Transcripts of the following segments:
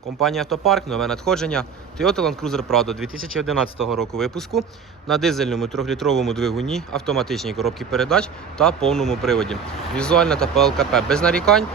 Компанія Автопарк, нове надходження. Toyota Land Cruiser Prado 2011 року випуску на дизельному 3-літровому двигуні, автоматичній коробці передач та повному приводі. Візуальна та ПЛКП без нарікань.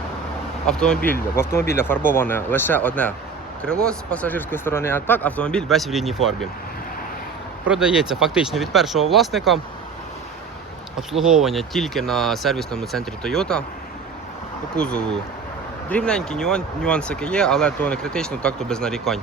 Автомобіль, в автомобіля фарбоване лише одне крило з пасажирської сторони, а так автомобіль весь в рідній фарбі. Продається фактично від першого власника. Обслуговування тільки на сервісному центрі Toyota. По кузову дрібненькі нюансики є, але то не критично, так то без нарікань.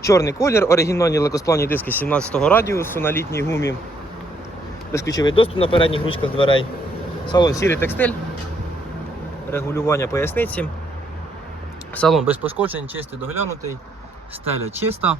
Чорний колір, оригінальні легкосплавні диски 17-го радіусу на літній гумі. Безключовий доступ на передніх ручках дверей. Салон сірий текстиль. Регулювання поясниці. Салон без пошкоджень, чистий доглянутий. Стеля чиста.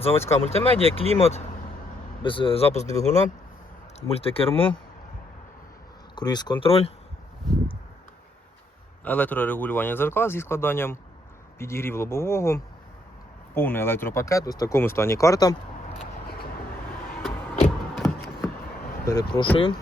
Заводська мультимедіа, клімат, без е, запуск двигуна, мультикермо, круїз-контроль, електрорегулювання дзеркал зі складанням, підігрів лобового, повний електропакет, ось в такому стані карта. Перепрошую.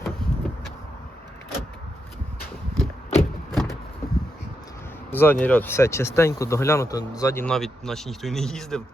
Задній ряд все чистенько, доглянуто, ззаді навіть наче ніхто і не їздив.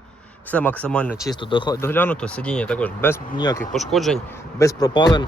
Все максимально чисто доглянуто, сидіння також без ніяких пошкоджень, без пропалень.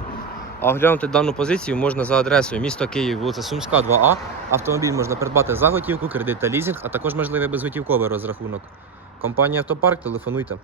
А оглянути дану позицію можна за адресою місто Київ, вулиця Сумська, 2А. Автомобіль можна придбати за готівку, кредит та лізинг, а також можливий безготівковий розрахунок. Компанія Автопарк, телефонуйте.